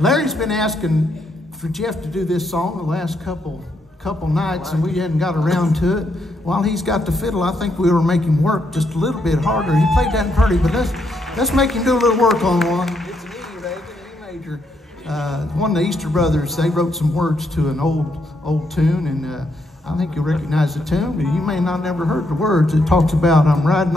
Larry's been asking for Jeff to do this song the last couple couple nights, and we hadn't got around to it. While he's got the fiddle, I think we were making him work just a little bit harder. He played that pretty, but let's let's make him do a little work on one. It's an E, Reagan, E major. Uh, one of the Easter brothers, they wrote some words to an old old tune, and uh, I think you'll recognize the tune, but you may not never heard the words. It talks about I'm riding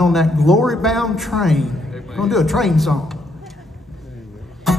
on that glory bound train. We're gonna do a train song.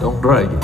Don't drag it.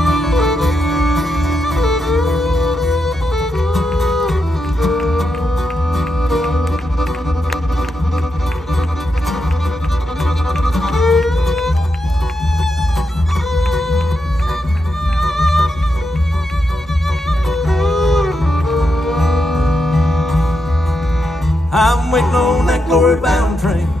I'm waiting on that glory bound train.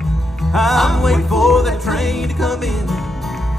I'm waiting for that train to come in.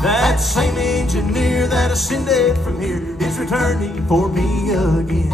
That same engineer that ascended from here is returning for me again.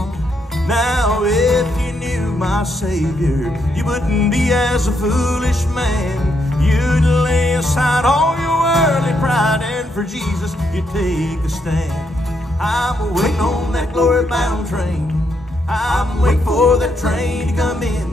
Now, if you knew my Savior, you wouldn't be as a foolish man. You'd lay aside all your worldly pride, and for Jesus, you'd take a stand. I'm waiting on that glory bound train. I'm waiting for that train to come in.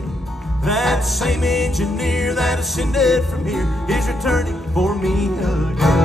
That same engineer that ascended from here is returning for me again.